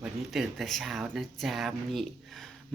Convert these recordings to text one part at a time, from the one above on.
วันนี้ตื่นแต่เช้านะจ๊ะมันนี้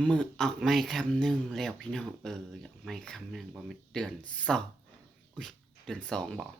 มือออกไม่คำหนึ่งแล้วพี่น้องเออออกไม่คำหนึ่งบอกมันเดือนสองอุ้ยเดือนสองบอก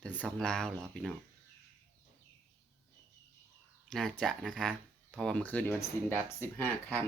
เดือนสองลาวเหรอพี่น้องน่าจะนะคะ เพราะว่าเมื่อคืนนี้วันสินดับสิบห้าค่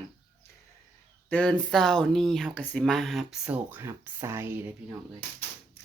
ำเตือนเศร้านี่เฮากะสิมาหับโศกหับไซเลยพี่น้องเลย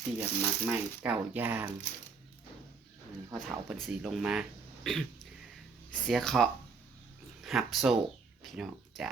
เตรียมมักไม่เก่าย่างข้อเท้าเป็นสีลงมา เสียเคาะหับโศกพี่น้องจ้า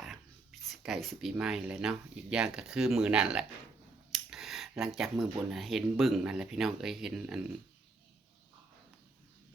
ไก่สิปีใหม่เลยเนาะอีกอย่างก็คือมือนั่นแหละ หลังจากมือบนนะเห็นบึ้งนั่นแหละพี่น้องเอ้ยเห็นอัน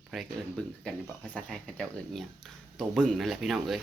ใครก็เอินบึ้งกันเนี่ยบอกภาษาไทยเขาเจ้าเอินเนี่ยงโตวบึ้งนั่นแหละพี่น้องเอ้ย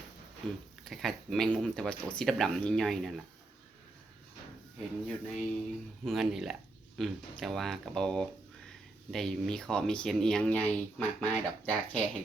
คล้ายๆแมงมุมแต่ว่าโตวสีดำๆย่อยๆนั่นแหละเห็นอยู่ในเฮือนนี่แหละ อืมแต่ว่ากระบอ ได้มีขอมีเขียนเอียงใหญ่มากมายดอกจาแค่ให้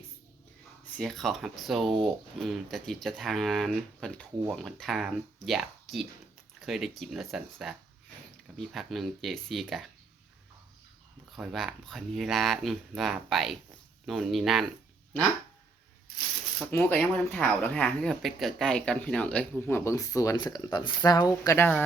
เสียขอหับโซกอืมจะจิตจะทานเพิ่นทวงเพิ่นถาม อยากกินเคยได้กินแล้วสันซะก็มีพักหนึ่งเจซีกะคอยว่าคอยมีเวลาอืมว่าไปโน่นนี่นั่นเนาะผักมูก็ยังไม่ทันถ่าแล้วค่ะถ้าเกิดเป็ดเกิดไก่กันพี่น้องเอ้ยหัวเบิ้งสวนสักตอนเช้าก็ได้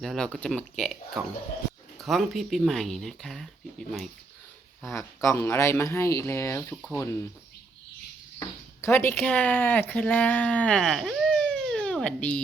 แล้วเราก็จะมาแกะกล่อง ของพี่ปีใหม่นะคะ พี่ปีใหม่ฝากกล่องอะไรมาให้อีกแล้วทุกคนสวัสดีค่ะคลาอื้อสวัสดี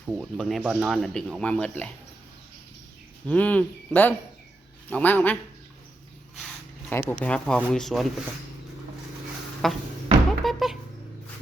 ผูดเบิ้งในบอลนอนน่ะดึงออกมาเมดเลยอืมเบิ้งออกมาออกมาใส่ปูไปหาพอมือสวนไปไปไปไปไป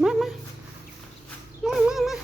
มามามามามา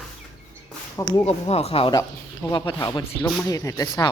พอกหมูกับพ่อข่าวดอก เพราะว่าพ่อเฒ่าเพิ่นสิลงมาเฮ็ดให้แต่เช้า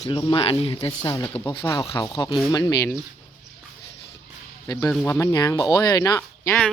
สิลงมาอันนี้ให้แต่เช้าแล้วก็บ่ฟ้าวเขาคอกหมูมันเหม็นไปเบิ่งว่ามันยางบ่โอ้ยเนาะยาง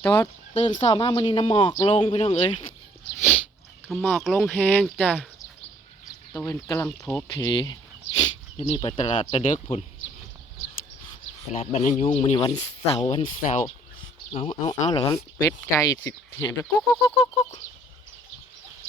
แต่ว่าตื่นเช้ามามื้อนี้น้ำหมอกลงพี่น้องเอ้ยน้ำหมอกลงแห้งจ้ะตะเวนกำลังโผเพอยู่นี่ไปตลาดตะเด็กพุ่นตลาดบรรยุงมื้อนี้วันเสาร์วันเสาร์เอาเอาเอาระวังเป็ดไก่สิแหบไปกุ๊กกุ๊กกุ๊กกุ๊ก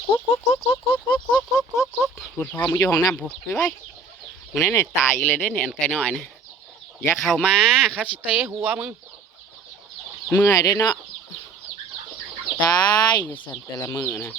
กุ๊กกุ๊กกุ๊กกุ๊กกุ๊กกุ๊กกุ๊กกุ๊กกุ๊กกุ๊กพูดพอมึงอยู่ห้องน้ำพูไปไว้มึงนี่เนี่ยตายอีกเลยได้เนี่ยอันไกลหน่อยนะอย่าเข้ามาเขาสิเตะหัวมึง เมื่อยได้เนาะตายสันแต่ละมือนะ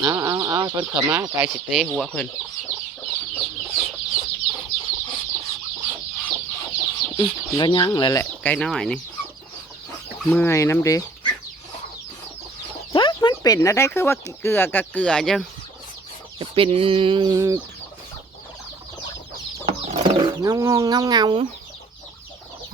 เอาเอาเอาเพิ่นเข้ามาไกลสิเตะหัวเพิ่นอื้อก็ยังเลยแหละไกลหน้อยนี่เมื่อยน้ำเด้ เป็นอะไรคือว่าเกลือกับเกลือจังจะเป็นเงาเงาเงาเงา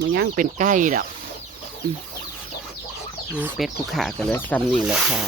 มันยังเป็นไก่ดอกเป็ดผู้ขากันเลยซ้ำนี่แหละค่ะ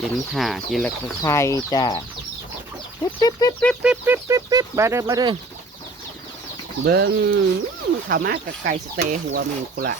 กินค่ะกินแล้วก็ไข่จ้าปิ๊บปิ๊บปิ๊บปิ๊บปิ๊บปิ๊บปิ๊บปิ๊บมาเด้อมาเด้อเบิ้งเข้ามากับไก่สเตย์หัวแมงกุละ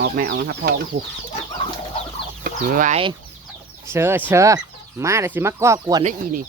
ออกแม่ออกนะครับพองผูกถือไว้เชอเชอมาเลยสิมาก่อกวนได้อีนี่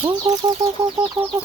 โอ้โหโอ้โหโอ้โหโอ้โห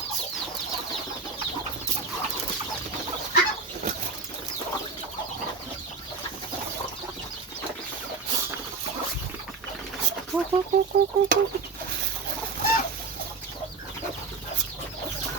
โอ้โหโอ้โหโอ้โหโอ้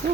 โห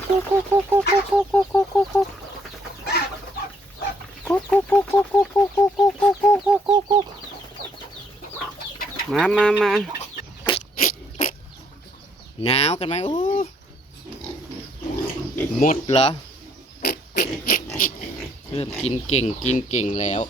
มามามาหนาวกันไหมโอ้หมดเหรอ เริ่มกินเก่งกินเก่งแล้ว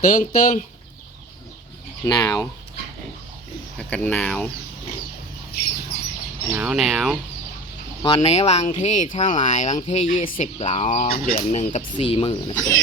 เติงเติงหนาวอากาศหนาว หนาวหนาว วันนี้วางที่เท่าไหร่วางที่ยี่สิบหรอเดือนหนึ่งกับสี่หมื่นนะครับ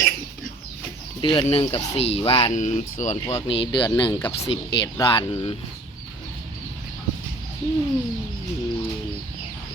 เดือนหนึ่งกับสี่วัน ส่วนพวกนี้เดือนหนึ่งกับสิบเอ็ดวัน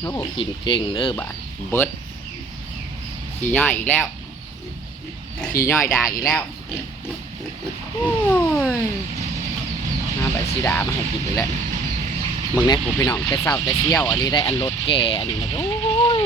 โอ้กินเก่งเด้อบาดเบิดขี้ย่อยอีกแล้วขี้ย่อยด่าอีกแล้วโอ้ยหาใบสีดามาให้กินอีกแล้ว มึงเนี่ยผู้พี่น้องแต่เศร้าแต่เชี่ยว อันนี้ได้อันรถแก่อันนี้นะโอ้ย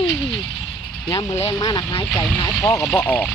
ยามมือแรงมากนะหายใจหายคอก็บ่ออก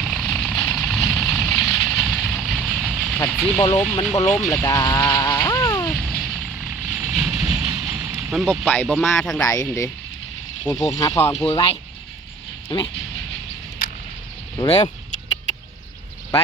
ผัดสีบล้มมันบล้มแล้วก็มันบ่ไปบ่มาทางใดเห็นดิพูนพูนหาพรพูนไว้เห็นไหมดูเร็วไป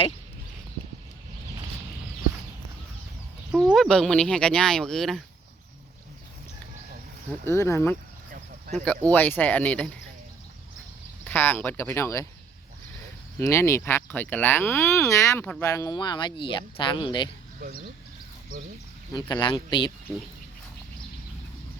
โอ้ยเบิ่งมันนี่ให้กันย่ายมาอื้อนะ มื้ออื้อนั่นมันมันก็อวยใส่อันนี้ได้ข้างเพิ่นกับพี่น้องเอ้ยเนี่ยนี่พักข่อยกำลังงามพอดวางว่ามาเหยียบซังเด้มันกำลังติดนี่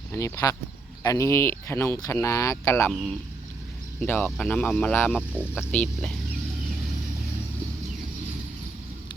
อันนี้พัก อันนี้ขนงคณะกระหล่ำดอกอน้ำอมาลามาปลูกกระติดเลย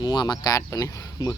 งัวมากัดปะเนี่ยมือ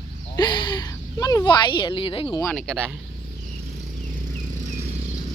มันไหวอะลีได้งัวนี่ก็ได้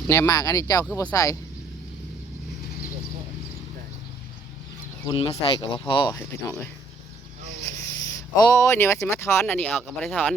แหนมากอันนี้เจ้าคือบ่ใส่คุณมาใส่กับพ่อให้พี่น้องเลยโอ้ยนี่ว่าสิมาถอนอันนี้ออกกับบ่ได้ถอน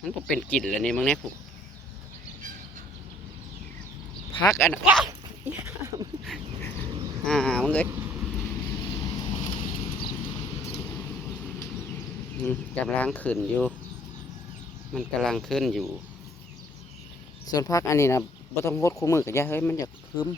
มันผมเป็นกลิ่นแล้วนี่มึงเนี่ยผูพักอันว้าอ่ามึงเลยอืมกำลังขึ้นอยู่ มันกำลังขึ้นอยู่ ส่วนพักอันนี้นะ บ่ต้องงดคู่มือกับยาเฮ้ยมันอยากคืม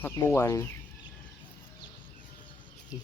พักบัวนี่นะ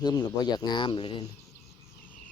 คืมหรือว่าอยากงามเลยเด่น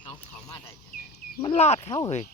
เอาเขามาได้จังได๋มันลอดเข้าเลย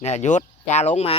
เนี่ยหยุดจาลงมา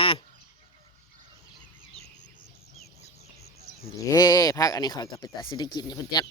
เย้พักอันนี้ขอยกับไปตัดสิได้กินอยู่เพิ่นจัด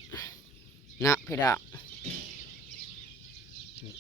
นะพี่ดอก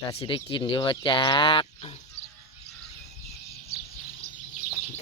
ตัดสิได้กินอยู่ว่าจัก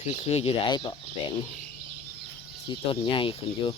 คือคืออยู่ได้ปะแปลง สีต้นใหญ่ขึ้นอยู่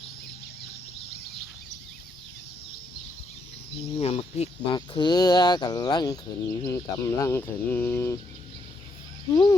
เนี่ยมาพริกมาเขือกำลังขึ้นกำลังขึ้น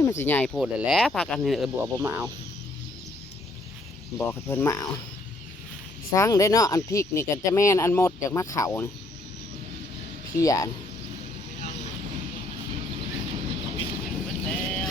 มันสิใหญ่โพดเลยแหล้วพักอันนี้เออบัวบ่มาเอาบอกให้เพิ่นมาเอาสั่งได้เนาะอันพริกนี่ก็จะแม่นอันหมดจากมะเขานี่เพียน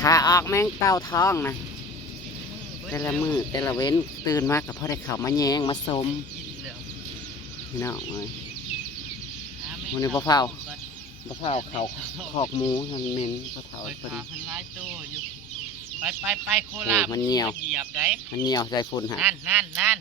ขาออกแมงเต้าท้องนะ แต่ละมือแต่ละเว้นตื่นมากับพ่อได้เข่าวมาแยงมาสมกินแล้วพี่น้องเอ้ยหาแม่วันนี้บ่เฝ้ามะพร้าวเขาขอกหมูมันเหม็นมะพร้าวไปเป็นพาเพิ่นหลายโตอยู่ไปไปไปโคราชโอ้มันเหนียวเหยียบได้มันเหนียวใส่ฝุ่นฮะนั่นนั่นนั่น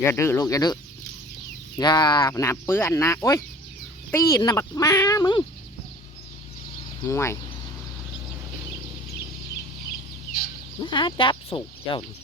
อย่าดื้อลูกอย่าดื้ออย่าหนาเปื้อนนะโอ้ยตีนนะบักมามึงห่วย มาจับสุกเจ้านี่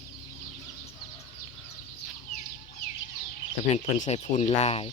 จะเป็นเพิ่นใส่ฝุ่นลาย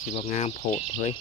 สิว่างามโพดเฮ้ย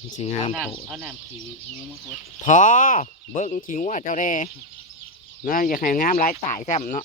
มันสิงามโพดเอาน้ำขี้งูมาพดพอเบิ้งขิงว่าเจ้าแด่นะอยากให้งามหลายตายซ้ำเนาะ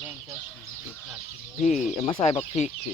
แรงเจ้าขี้จุดน้ำขี้งูพี่เอามาใส่บักพริกสิ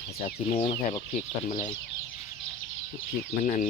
เอาใส่ขี้หมูมาใส่บักพริกก่อนมาเลยบักพริกมันอัน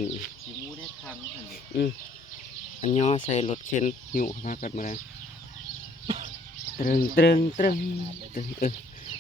ขี้งูได้ทางนั่นเด็อืม อันย่อใส่รถเข็นหิวเข้ามากันมาเลยตรึงตรึงตรึงตรึงเออ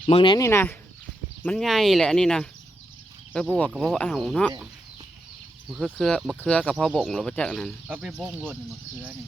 เมืองนี้นี่นะมันใหญ่แหละอันนี้นะเออบวกกับพ่ออ้าวเนาะมันคือเครือบักเครือกับพ่อบ่งหรือว่าจากนั้นเอาไปบ้งรถนี่มะเขือนี่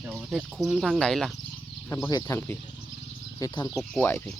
เดี๋ยวเฮ็ดคุ้มทางไหนล่ะทำบ่เฮ็ดทางพี่เฮ็ดทางกกกล้วยพี่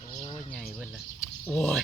โอ้ยใหญ่เบิดละโอ้ย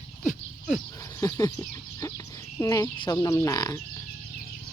แน่สมน้ำหนา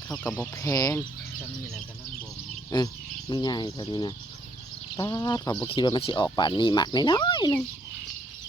เข้ากับบ่แพงจำนี่แหละก็น้ำบ่งมันใหญ่เท่านี้นะป้าดขอยบ่คิดว่ามันสิออกป่านนี้หมักน้อยๆนึง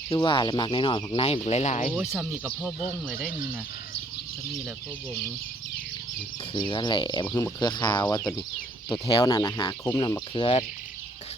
คือว่าแหละหมักน้อยๆผักในบักหลายโอ้ยซ้ำนี่กับพ่อบ้งเลยได้นี่นะซ้ำนี่แหละพ่อบ้งๆเขือแหล่บ่คือบักเขือขาวว่าตัวนี้ ตัวแถวนั่นน่ะหาคุ้มน่ะบักเขือ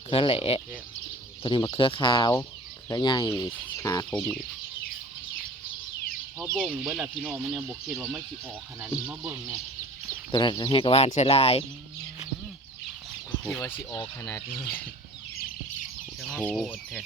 เขือแหล่ตัวนี้บักเขือขาวเขือใหญ่นี่หาคุ้มนี่พ่อบ้งเบิดละพี่น้องมึงเนี่ยบอกคิดว่าไม่สิออกขนาดนี้มาเบิ่งเนี่ย ตัวนั้นให้กับบ้านใส่ลาย คิดว่าสิออกขนาดนี้จะมาโอ้โคตรแท้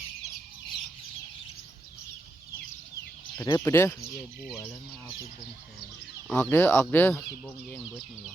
ไปเด้อไปเด้อเย่บัวแล้วมาเอาไปบ่งแสงออกเด้อออกเด้อมาสิบ่งแย่งเบิดนี่วะ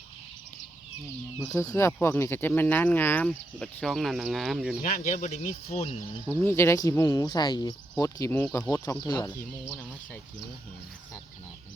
แย่งยังมันคือเครือพวกนี้ก็จะเป็นน้านงามบัดช่องนั่นน่ะงามอยู่นะงานจะบ่ได้มีฝุ่นมันมีจะได้ขี้หมูใส่โฮดขี้หมูกับโฮดช่องเถื่อเอาเลยขี้หมูนะมาใส่ขี้หมูเห็นสัตว์ขนาดนั้น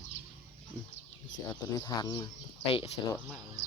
สิเอาตัวนี้ทางเตะใช่หรอมากเลย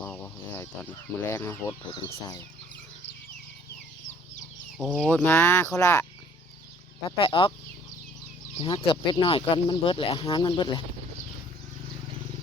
บอกว่าอะไรตอนมือแรกนะโฮดโหต้องใส่โอ้ยมาเขาละไปไปออกหาเกือบเป็ดหน่อยก่อนมันเบิดเลยอาหารมันเบิดเลย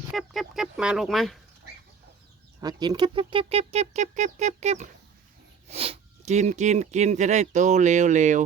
เก็บเก็บเก็บมาลูกมามากินเก็บเก็บเก็บเก็บเก็บเก็บเก็บเก็บเก็บกินกินกินจะได้โตเร็วเร็ว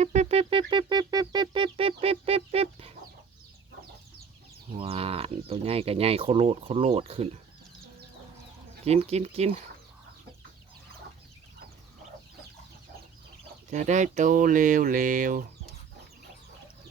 เก็บเก็บเก็บเก็บเก็บเก็บเก็บเก็บเก็บเก็บเก็บเก็บเก็บหวานตัวใหญ่กับใหญ่โคโลดโคโลดขึ้น กินกินกินจะได้โตเร็วเร็ว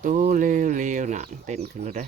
โตเร็วเร็วน่ะเต้นขึ้นแล้วได้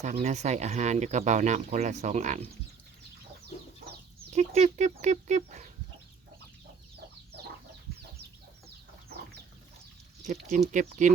สั่งแนะใส่อาหารอยู่กับเบาน้ำคนละสองอันเก็บเก็บเก็บเก็บเก็บ เก็บกินเก็บกิน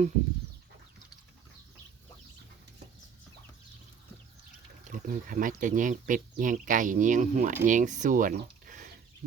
เก็บมันขมัดจะแย่งเป็ดแย่งไก่แย่งหัวแย่งส่วน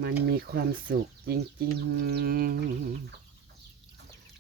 มันมีความสุขจริงๆ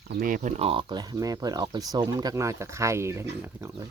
เอาแม่เพิ่นออกเลยแม่เพิ่นออกไปสมจักหน่อยกับไข่แล้วนี่นะพี่น้องเอ้ย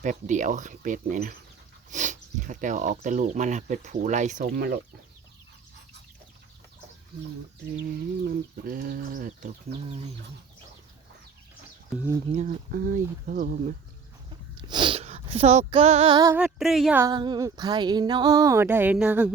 แป๊บเดียวเป็ดนี่นะถ้าแต่ออกแต่ลูกมันละเป็ดผูไล่ส้มมาหลดเต้มันเปลือตกไม้ ง่ายเข้ามาสกัดหรือยังไผ่นอได้นั่ง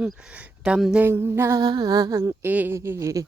ตำแหน่งนางเอก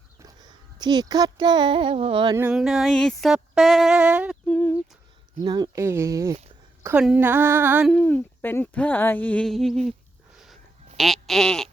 ที่คัดแล้วหนึ่งในสเปกนางเอกคนนั้นเป็นใครแอะแอะ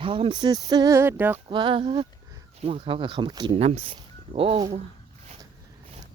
ทำซื่อๆดอกว่าว่าเขากับเขามากินน้ำโอ้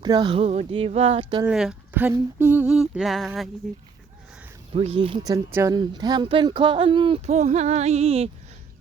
เราดีว่าตัวเลือกพันนี้ลาย ผู้หญิงจนจนๆทำเป็นคนผู้ให้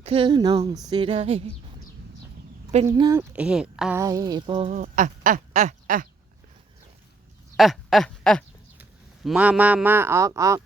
คือน้องสิได้ เป็นนางเอกอายบอะอะอะอะอะอะอะมามามาออกออก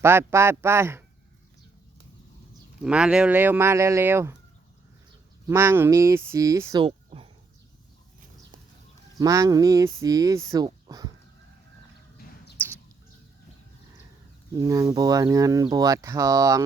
ไปไปไปมาเร็วเร็วมาเร็วเร็วมั่งมีสีสุข มั่งมีสีสุขนางบัวเงินบัวทอง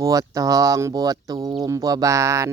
บัวตองบัวตูมบัวบาน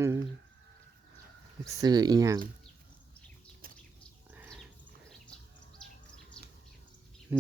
สื่ออีหยัง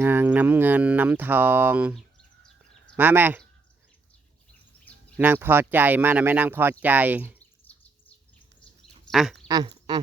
นางน้ำเงินน้ำทอง มาแม่นางพอใจมานะแม่นางพอใจ อะอะอะ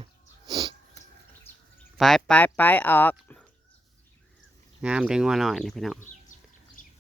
ไปไปไปออก งามเด้งว่าหน่อยนี่พี่น้อง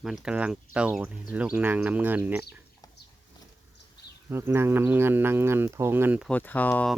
มันกำลังโตนี่ลูกนางน้ำเงินเนี่ย ลูกนางน้ำเงินนางเงินโพเงินโพทอง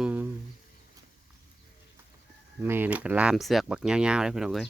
แม่เนี่ยก็ล่ามเสือกบักยาวๆเลยพี่น้องเอ้ย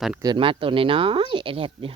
ตอนเกิดมาตัวน้อยๆไอเล็ดเดีย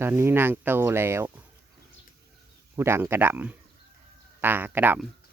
ตอนนี้นางโตแล้ว ผู้ดังกระดำตากระดำ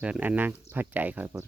ส่วนอันนางพอใจคอยคน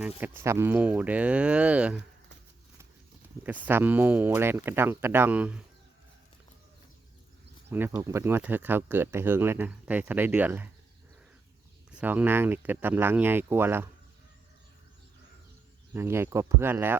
นางกระซัมหมูเด้อกระซัมหมูแลนกระดองกระดองวันนี้ผมเป็นว่าเธอเขาเกิดแต่เฮิงแล้วนะแต่ถ้าได้เดือนเลยสองนางนี่เกิดตำลังใหญ่กลัวาแล้วนางใหญ่กว่าเพื่อนแล้ว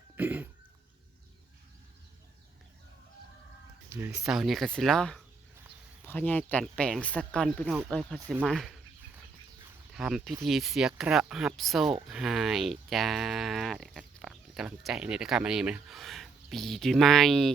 เสาร์เนี่ยก็สิล้อพ่อใหญ่จันแปลงสักก่อนพี่น้องเอ้ยพอสิมา ทำพิธีเสียกระหับโศกหายจ้าเดี๋ยวกันฝากกำลังใจในด้วยกันมานี่มันปีดีไหม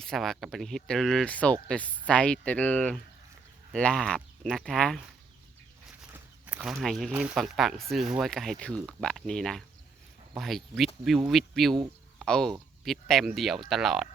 สวัสดิ์กับเป็นฮิตเตอร์โศกเตอร์ไซเตอร์ลาบนะคะขอให้เฮงๆปังๆซื้อห้วยก็ให้ถือบาทนี้นะบ่ให้วิดวิววิดวิวเอาพิษเต็มเดียวตลอด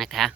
นะคะ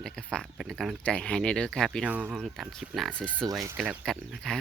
แล้วก็ฝากเป็นกำลังใจให้ในเด้อค่ะพี่น้องตามคลิปหน้าสวยๆก็แล้วกันนะคะ